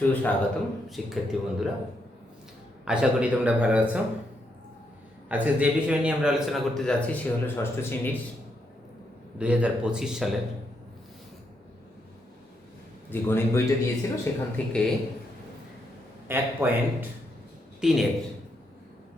সুস্বাগতম শিক্ষার্থী বন্ধুরা। আশা করি তোমরা ভালো আছো। আজকে যে বিষয় নিয়ে আমরা আলোচনা করতে যাচ্ছি, সে হলো ষষ্ঠ শ্রেণির দুই হাজার পঁচিশ সালের যে গণিত বইটা দিয়েছিল, সেখান থেকে এক পয়েন্ট তিনের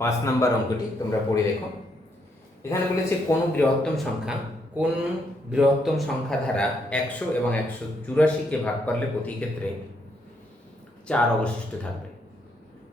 পাঁচ নাম্বার অঙ্কটি তোমরা পড়ে দেখো এখানে বলেছে কোন বৃহত্তম সংখ্যা, কোন বৃহত্তম সংখ্যা ধারা একশো এবং একশো চুরাশিকে ভাগ করলে প্রতি ক্ষেত্রে চার অবশিষ্ট থাকবে।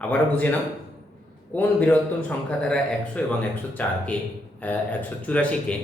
আবারও বুঝে নাও, কোন বৃহত্তম সংখ্যা দ্বারা একশো এবং একশো চারকে একশো চুরাশিকে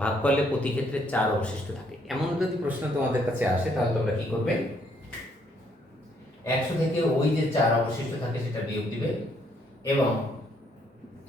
ভাগ করলে প্রতি ক্ষেত্রে চার অবশিষ্ট থাকে। এমন যদি প্রশ্ন তোমাদের কাছে আসে, তাহলে তোমরা কি করবে? একশো থেকে ওই যে চার অবশিষ্ট থাকে, সেটা বিয়োগ দিবে এবং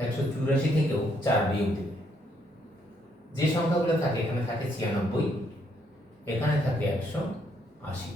একশো চুরাশি থেকেও চার বিয়োগ দিবে। যে সংখ্যাগুলো থাকে, এখানে থাকে ছিয়ানব্বই, এখানে থাকে একশো আশি।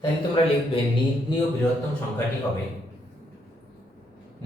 তাহলে তোমরা লিখবে নির্ণীয় বৃহত্তম সংখ্যাটি হবে।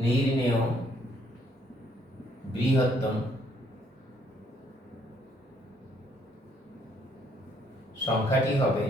নির্ণেয় বৃহত্তম সংখ্যাটি হবে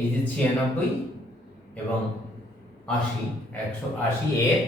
এই যে ছিয়ানব্বই এবং আশি, একশো আশি এর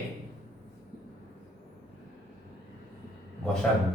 গসাগু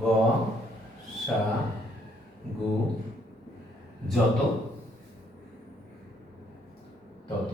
গ, সা, গু, যত। তত।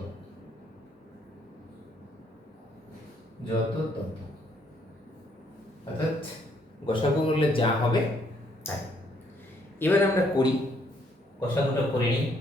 যত, তত। অর্থাৎ গসাগু করলে যা হবে, তাই। এবার আমরা করি। গসাগুটা করে নিই।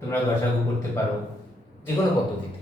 তোমরা গসাগু করতে পারো যে কোনো পদ্ধতিতে।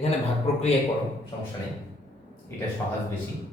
এখানে ভাগ প্রক্রিয়া করো, সমস্যা নেই। এটা সহজ, বেশি।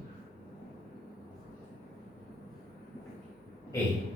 এই।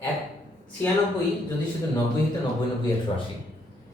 এক, ছিয়ানব্বই, যদি শুধু নব্বই হতো, নব্বই নব্বই, একশো আশি।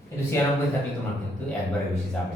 কিন্তু ছিয়ানব্বই থাকলে তোমার কিন্তু একবারে বেশি যাবে।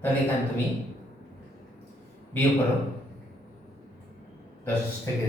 তাহলে এখানে তুমি বিয়োগ করো। দশ থেকে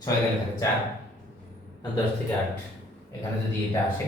ছয় গেলে থাকে চার, আর দশ থেকে আট। এখানে যদি এটা আসে,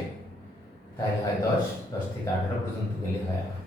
তাহলে হয় দশ দশ থেকে আঠারো পর্যন্ত গেলে হয় আট।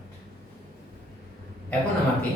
এখন আমাকে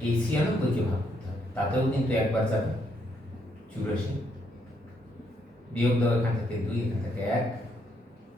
এই ছিয়ানব্বইকে ভাগ হবে। তাতেও কিন্তু একবার যাবে। চুরাশি। বিয়োগ দাও এখান থেকে দুই এখান থেকে এক।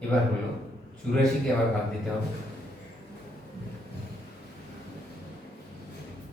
এবার হলো চুরাশিকে আবার ভাগ দিতে হবে।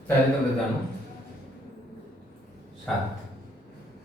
তাহলে তোমরা জানো, সাত।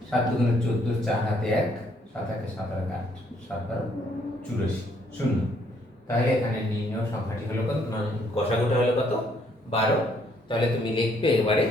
সাত দুগুণে চোদ্দ, চার হাতে এক, সাত একে সাত আর আট, সাত বারো, চুরাশি, শূন্য। তাহলে এখানে নির্ণয় সংখ্যাটি হলো কত? মানে গসাগুটা হলো কত? বারো। তাহলে তুমি লিখবে এবারে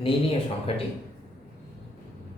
নির্ণয় সংখ্যাটি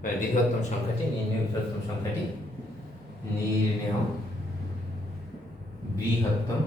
বৃহত্তম সংখ্যাটি নির্ণয় বৃহত্তম সংখ্যাটি নির্ণয় বৃহত্তম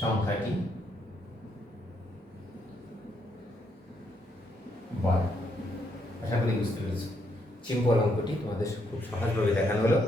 সংখ্যাটি। আশা করি বুঝতে পেরেছ। সিম্পল অঙ্কটি তোমাদের খুব সহজভাবে দেখানো হলো।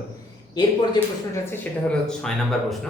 এরপর যে প্রশ্নটা আছে সেটা হলো ছয় নম্বর প্রশ্ন।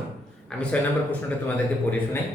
আমি ছয় নম্বর প্রশ্নটা তোমাদেরকে পড়ে শোনাই।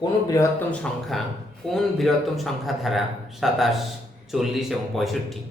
কোন বৃহত্তম সংখ্যা কোন বৃহত্তম সংখ্যা ধারা সাতাশ, চল্লিশ এবং পঁয়ষট্টি?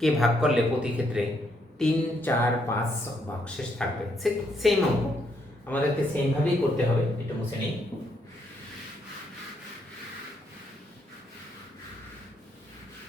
কে ভাগ করলে প্রতি ক্ষেত্রে তিন, চার, পাঁচ ভাগশেষ থাকবে? সেম অঙ্ক। আমাদেরকে সেমভাবেই করতে হবে। এটা মুছে নেই।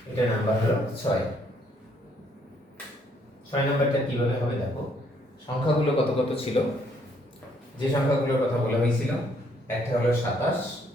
এটা নাম্বার হলো ছয়। ছয় নাম্বারটা কীভাবে হবে দেখো। সংখ্যাগুলো কত কত ছিল? যে সংখ্যাগুলোর কথা বলা হয়েছিল, একটা হলো সাতাশ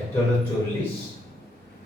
একটা হলো চল্লিশ,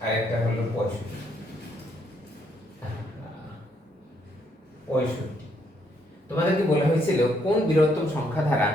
আর একটা হলো পঁয়ষট্টি। পঁয়ষট্টি। তোমাদেরকে বলা হয়েছিল কোন বৃহত্তম সংখ্যা দ্বারা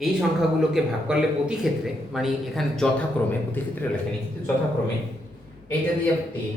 এই সংখ্যাগুলোকে ভাগ করলে প্রতি ক্ষেত্রে মানে এখানে যথাক্রমে, প্রতি ক্ষেত্রে লেখেনি, কিন্তু যথাক্রমে, এইটা দিয়ে তিন,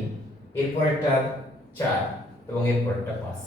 এরপরেরটা চার এবং এরপরেরটা পাঁচ।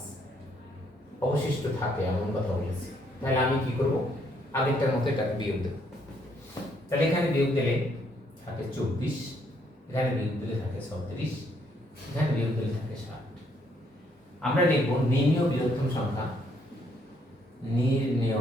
অবশিষ্ট থাকে, এমন কথা বলেছি। তাহলে আমি কি করব? আগেরটার মতো এটা বিয়োগ দেব। তাহলে এখানে বিয়োগ দিলে থাকে চব্বিশ, এখানে দিলে থাকে ছত্রিশ, এখানে দিলে থাকে ষাট। আমরা লিখব নির্ণয় বৃহত্তম সংখ্যা, নির্ণয়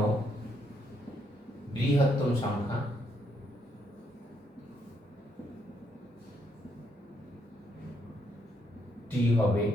বৃহত্তম সংখ্যা টি হবে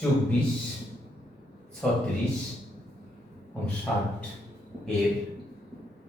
চব্বিশ, ছত্রিশ এবং ষাট এর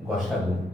গসাগু।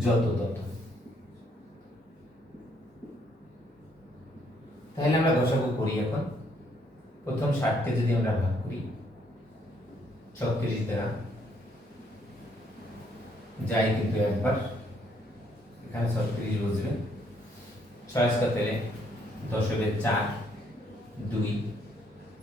যত তত। তাহলে আমরা গসাগু করি এখন। প্রথম ষাটকে যদি আমরা ভাগ করি, ছত্রিশ দ্বারা যাই কিন্তু একবার, এখানে ছত্রিশ বুঝবে। ছয় সাতের দশকের চার, দুই।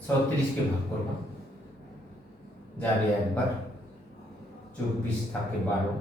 ছত্রিশকে ভাগ করবা। যাবে একবার। চব্বিশ থাকে বারো।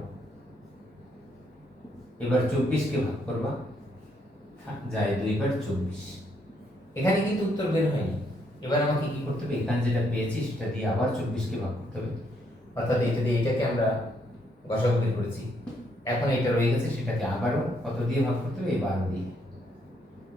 এবার চব্বিশকে ভাগ করবা। থা- যায় দুইবার চব্বিশ। এখানে কিন্তু উত্তর বের হয়নি। এবার আমাকে কি করতে হবে? এখানে যেটা পেয়েছি, সেটা দিয়ে আবার চব্বিশকে ভাগ করতে হবে। অর্থাৎ এটা দিয়ে এটাকে আমরা গসাগু বের করেছি। এখন এটা রয়ে গেছে, সেটাকে আবারও কত দিয়ে ভাগ করতে হবে? এই বারো দিয়ে।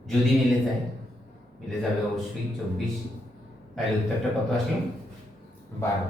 যদি মিলে যায়, মিলে যাবে অবশ্যই চব্বিশ। তাহলে উত্তরটা কত আসলো? বারো।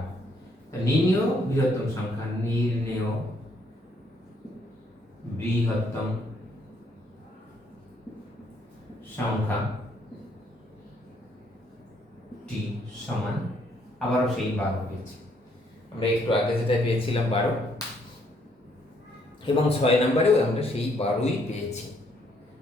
তো বৃহত্তম সংখ্যা। নির্ণেয় বৃহত্তম সংখ্যা টি সমান। আবারও সেই বারো পেয়েছি। আমরা একটু আগে যেটা পেয়েছিলাম বারো, এবং ছয় নম্বরেও আমরা সেই বারোই পেয়েছি।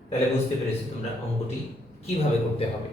তাহলে বুঝতে পেরেছি তোমরা অঙ্কটি কীভাবে করতে হবে।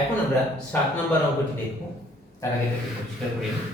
এখন আমরা সাত নম্বর অঙ্কটি দেখব। তার আগে এটাকে পরিষ্কার করে নিই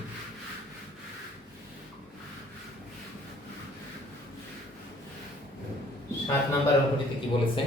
সাত নম্বর অঙ্কটিতে কি বলেছে?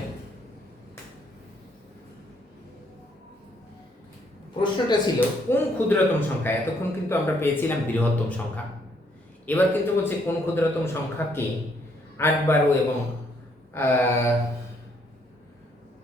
প্রশ্নটা ছিল, কোন ক্ষুদ্রতম সংখ্যা? এতক্ষণ কিন্তু আমরা পেয়েছিলাম বৃহত্তম সংখ্যা। এবার কিন্তু বলছে, কোন ক্ষুদ্রতম সংখ্যাকে আট বারো এবং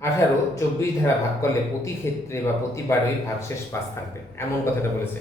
আঠারো, চব্বিশ ধারা ভাগ করলে প্রতি ক্ষেত্রে বা প্রতিবারই ভাগশেষ পাঁচ থাকবে। এমন কথাটা বলেছে।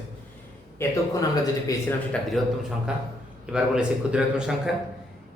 এতক্ষণ আমরা যেটা পেয়েছিলাম সেটা বৃহত্তম সংখ্যা, এবার বলেছে ক্ষুদ্রতম সংখ্যা,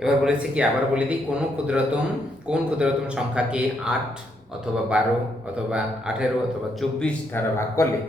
এবার বলেছে কি, আবার বলে দিই, কোনো ক্ষুদ্রতম, কোন ক্ষুদ্রতম সংখ্যাকে আট অথবা বারো অথবা আঠেরো অথবা চব্বিশ ধারা ভাগ করলে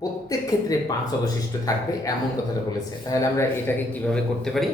প্রত্যেক ক্ষেত্রে পাঁচ অবশিষ্ট থাকবে, এমন কথাটা বলেছে। তাহলে আমরা এটাকে কীভাবে করতে পারি?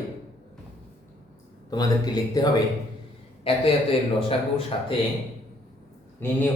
তোমাদেরকে লিখতে হবে, এত এত এর লসাগুর সাথে নির্ণয়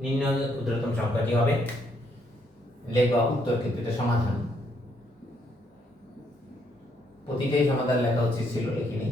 নির্ণয় ক্ষুদ্রতম সংখ্যাটি হবে লেখা উত্তর এটা সমাধান। প্রতিটাই সমাধান লেখা উচিত ছিল, লিখিনি।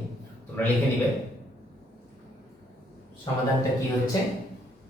তোমরা লিখে নিবে। সমাধানটা কি হচ্ছে?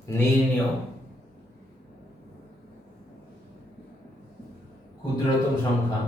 নির্ণয় ক্ষুদ্রতম সংখ্যা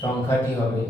সংখ্যাটি হবে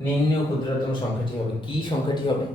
নিম্ন ক্ষুদ্রতম সংখ্যাটি হবে। কি সংখ্যাটি হবে?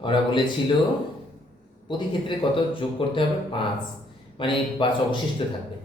ওরা বলেছিল, প্রতি ক্ষেত্রে কত যোগ করতে হবে? পাঁচ। মানে পাঁচ অবশিষ্ট থাকবে।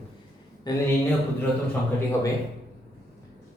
তাহলে নির্ণয় ক্ষুদ্রতম সংখ্যাটি হবে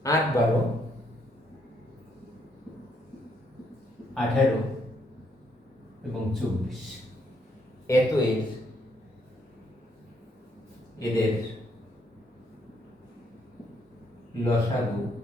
আট বারো, আঠারো এবং চব্বিশ। এত এর, এদের লসাগু।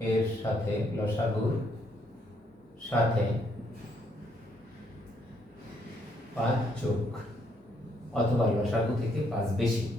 এর সাথে, লসাগুর সাথে পাঁচ যোগ অথবা লসাগু থেকে পাঁচ বেশি।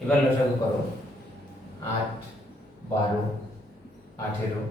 এবার লসাগু করো। আট, বারো, আঠেরো,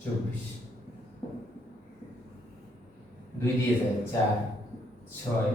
চব্বিশ। দুই দিয়ে যায় চার, ছয়,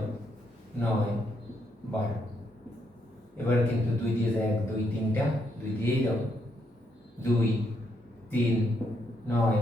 নয়, বারো। এবার কিন্তু দুই দিয়ে যায় এক, দুই, তিনটা, দুই দিয়েই দাও দুই, তিন, নয়,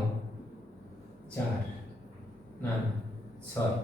চার না ছয়।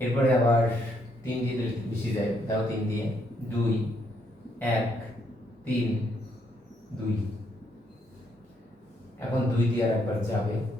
এরপরে আবার তিন দিয়ে বেশি যায় দাও তিন দিয়ে। দুই, এক, তিন, দুই। এখন দুই দিয়ে আর একবার যাবে।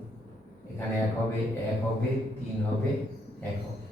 এখানে এক হবে এক হবে, তিন হবে, এক হবে।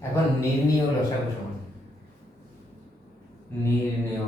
এখন নির্ণীয় লসাগু সমান। নির্ণেয়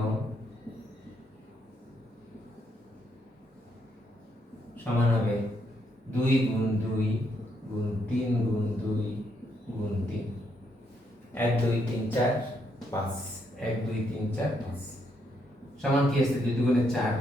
সমান হবে দুই গুণ দুই গুণ তিন গুণ দুই গুণ তিন। এক, দুই, তিন, চার, পাঁচ। এক, দুই, তিন, চার, পাঁচ। সমান কি আছে? দুই দুগুণে চার।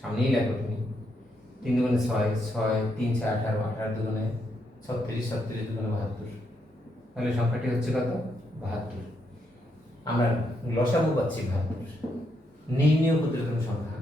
সামনেই লেখো তুমি। তিন দুগুণে ছয় ছয়, তিন, চার, আঠারো আঠারো দুগুণে ছত্রিশ ছত্রিশ দুগুণে বাহাত্তর। তাহলে সংখ্যাটি হচ্ছে কত? বাহাত্তর। আমরা লসাগু পাচ্ছি বাহাত্তর। নির্ণীয় ক্ষুদ্রতম সংখ্যা?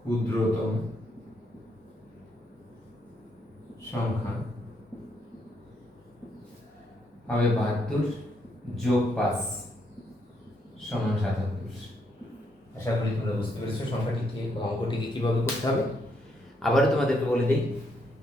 ক্ষুদ্রতম সংখ্যা হবে বাহাত্তর যোগ পাঁচ সমান সাতাত্তর আশা করি তোমরা বুঝতে পেরেছ সংখ্যাটি কি অঙ্কটিকে কীভাবে করতে হবে। আবারও তোমাদেরকে বলে দিই,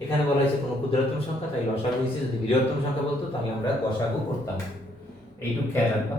এখানে বলা হয়েছে কোনো ক্ষুদ্রতম সংখ্যা, তাই লসাগু হয়েছে। যদি বৃহত্তম সংখ্যা বলতো, তাহলে আমরা গসাগু করতাম। এইটুকু খেয়াল রাখবা।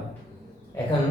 এখন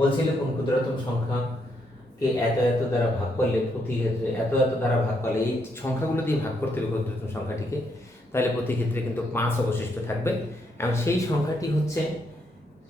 বলছিল কোন ক্ষুদ্রতম সংখ্যাকে এত এত দ্বারা ভাগ করলে, প্রতি ক্ষেত্রে এত এত দ্বারা ভাগ করলে, এই সংখ্যাগুলো দিয়ে ভাগ করতে হবে ক্ষুদ্রতম সংখ্যাটিকে, তাহলে প্রতি ক্ষেত্রে কিন্তু পাঁচ অবশিষ্ট থাকবে। এবং সেই সংখ্যাটি হচ্ছে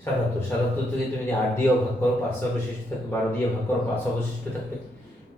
সাতাত্তর। সাতাত্তর যদি তুমি যদি আট দিয়েও ভাগ করো, পাঁচ অবশিষ্ট থাকবে, বারো দিয়ে ভাগ করো, পাঁচ অবশিষ্ট থাকবে।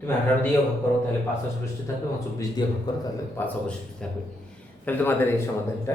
তুমি আঠারো দিয়েও ভাগ করো, তাহলে পাঁচ অবশিষ্ট থাকবে এবং চব্বিশ দিয়ে ভাগ করো, তাহলে পাঁচ অবশিষ্ট থাকবে। তাহলে তোমাদের এই সমাধানটা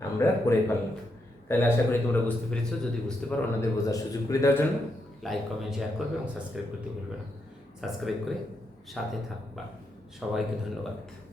আমরা করে ফেললাম। তাহলে আশা করি তোমরা বুঝতে পেরেছ। যদি বুঝতে পারো, অন্যদের বোঝার সুযোগ করে দেওয়ার জন্য লাইক কমেন্ট শেয়ার করবে এবং সাবস্ক্রাইব করতে ভুলবে না। সাবস্ক্রাইব করে সাথে থাকবা। সবাইকে ধন্যবাদ।